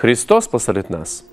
Христос посеред нас.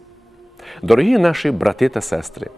Дорогі наші брати та сестри,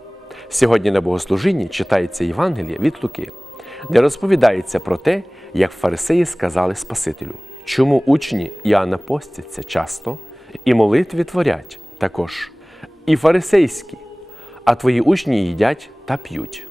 сьогодні на богослужінні читається Євангеліє від Луки, де розповідається про те, як фарисеї сказали Спасителю, чому учні Іоанна постяться часто і молитві творять також, і фарисейські, а твої учні їдять та п'ють.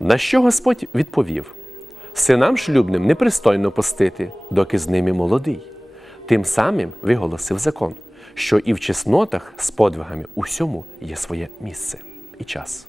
На що Господь відповів: Синам шлюбним непристойно постити, доки з ними молодий. Тим самим виголосив закон, що і в чеснотах з подвигами усьому є своє місце і час.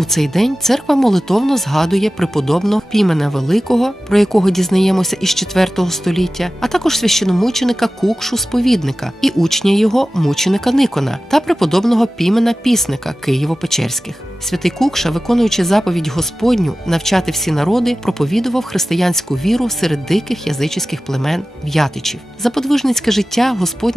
У цей день церква молитовно згадує преподобного Пімена Великого, про якого дізнаємося із IV століття, а також священомученика Кукшу Сповідника і учня його мученика Никона та преподобного Пімена Пісника Києво-Печерських. Святий Кукша, виконуючи заповідь Господню навчати всі народи, проповідував християнську віру серед диких язичських племен в'ятичів. За подвижницьке життя Господь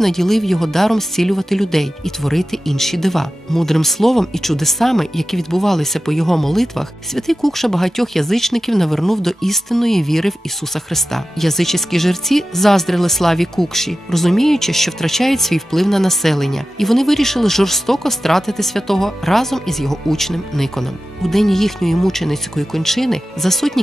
наділив його даром зцілювати людей і творити інші дива. Мудрим словом і чудесами, які відбувалися по його молитвах, святий Кукша багатьох язичників навернув до істинної віри в Ісуса Христа. Язичські жерці заздрили славі Кукші, розуміючи, що втрачають свій вплив на населення, і вони вирішили жорстоко стратити святого разом із його учнем Никоном. У день їхньої мученицької кончини за сотні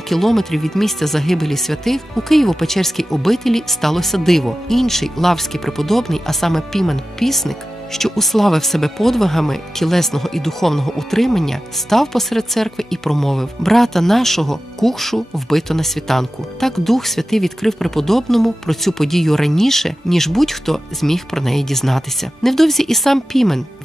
кілометрів від місця загибелі святих у Києво-Печерській обителі сталося диво. Інший лавський преподобний, а саме Пімен Пісник, що уславив себе подвигами тілесного і духовного утримання, став посеред церкви і промовив: Брата нашого кукшу вбито на світанку. Так Дух Святий відкрив преподобному про цю подію раніше, ніж будь-хто зміг про неї дізнатися. Невдовзі і сам Пімен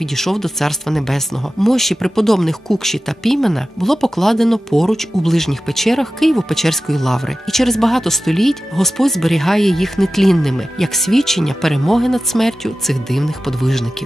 відійшов до царства небесного. Мощі преподобних кукші та Пімена було покладено поруч у ближніх печерах Києво-Печерської лаври, і через багато століть Господь зберігає їх нетлінними як свідчення перемоги над смертю цих дивних подвижників.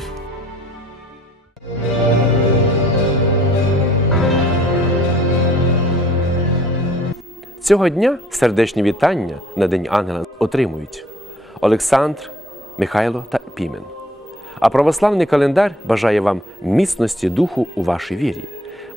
Цього дня сердечні вітання на День Ангела отримують Олександр, Михайло та Пімен. А православний календар бажає вам міцності духу у вашій вірі,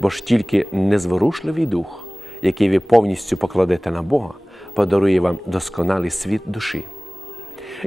бо ж тільки незворушливий дух, який ви повністю покладете на Бога, подарує вам досконалий світ душі,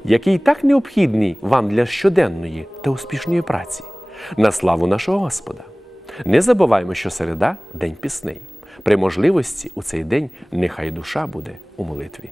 який так необхідний вам для щоденної та успішної праці, на славу нашого Господа. Не забуваємо, що середа день пісний. При можливості у цей день нехай душа буде у молитві.